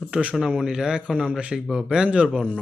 ছোট্ট সোনামণিরা, এখন আমরা শিখব ব্যঞ্জর বর্ণ।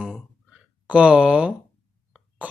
ক, খ,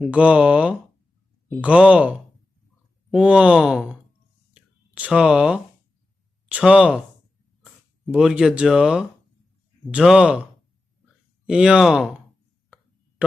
গ, ঘ, ঙ, ছ ছ, বর্গীয় জ, ঝ ইয় ট,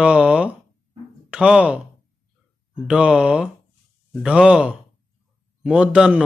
ঠ, ড, ঢ, মধ্যাহ্ন,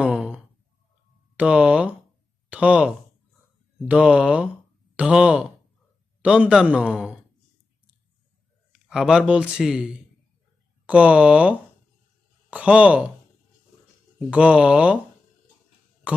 ত, থ। দ, ধ দন্তান্ন আবার বলছি, ক, খ, গ, ঘ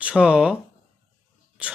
ছ ছ,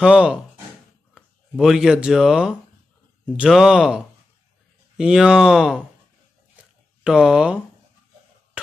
বর্গীয় জ ট, ঠ,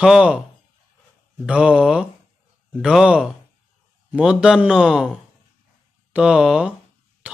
ঢ ঢ। মধ্যাহ্ন ত থ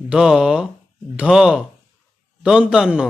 দ ধ দন্তান্ন